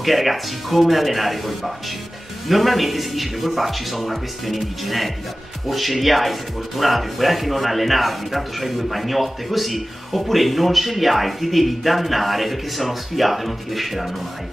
Ok ragazzi, come allenare i polpacci? Normalmente si dice che i polpacci sono una questione di genetica, o ce li hai, sei fortunato e puoi anche non allenarli, tanto c'hai due pagnotte così, oppure non ce li hai, ti devi dannare perché sei uno sfigato e non ti cresceranno mai.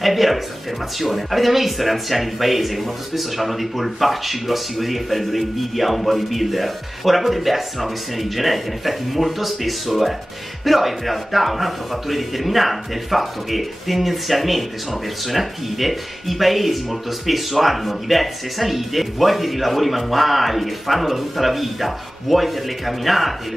È vera questa affermazione? Avete mai visto gli anziani di paese che molto spesso hanno dei polpacci grossi così che farebbero invidia a un bodybuilder? Ora potrebbe essere una questione di genetica, in effetti molto spesso lo è. Però in realtà un altro fattore determinante è il fatto che tendenzialmente sono persone attive, i paesi molto spesso hanno diverse salite, vuoi per i lavori manuali che fanno da tutta la vita, vuoi per le camminate, le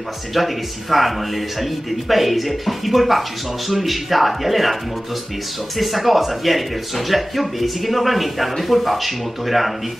passeggiate che si fanno nelle salite di paese, i polpacci sono sollecitati e allenati molto spesso. Stessa cosa avviene per soggetti obesi che normalmente hanno dei polpacci molto grandi.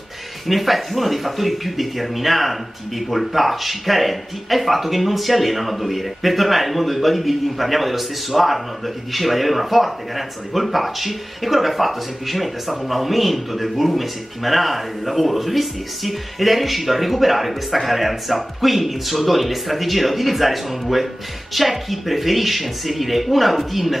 In effetti uno dei fattori più determinanti dei polpacci carenti è il fatto che non si allenano a dovere. Per tornare al mondo del bodybuilding parliamo dello stesso Arnold che diceva di avere una forte carenza dei polpacci e quello che ha fatto semplicemente è stato un aumento del volume settimanale del lavoro sugli stessi ed è riuscito a recuperare questa carenza. Quindi in soldoni le strategie da utilizzare sono due. C'è chi preferisce inserire una routine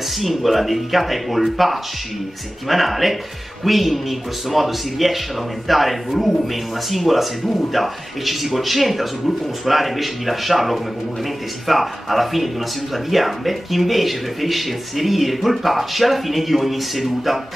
singola dedicata ai polpacci settimanale quindi in questo modo si riesce ad aumentare il volume in una singola seduta e ci si concentra sul gruppo muscolare invece di lasciarlo come comunemente si fa alla fine di una seduta di gambe, chi invece preferisce inserire polpacci alla fine di ogni seduta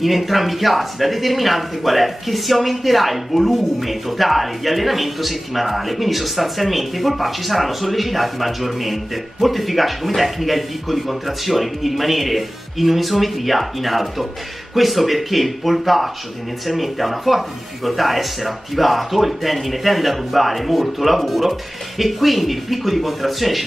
in entrambi i casi la determinante qual è? Che si aumenterà il volume totale di allenamento settimanale, quindi sostanzialmente i polpacci saranno sollecitati maggiormente. Molto efficace come tecnica è il picco di contrazione, quindi rimanere in unisometria in alto. Questo perché il polpaccio tendenzialmente ha una forte difficoltà a essere attivato, il tendine tende a rubare molto lavoro e quindi il picco di contrazione ci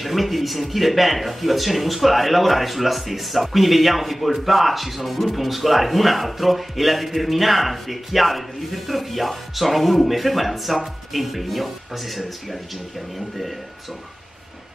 permette di sentire bene l'attivazione muscolare e lavorare sulla stessa. Quindi vediamo che i polpacci sono un gruppo muscolare come un altro e la determinante chiave per l'ipertrofia sono volume, frequenza e impegno. Poi se siete sfigati geneticamente, insomma,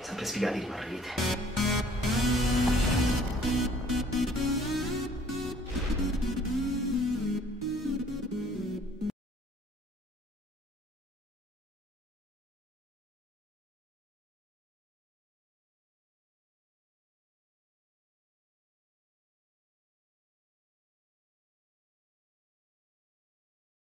sempre sfigati rimarrete.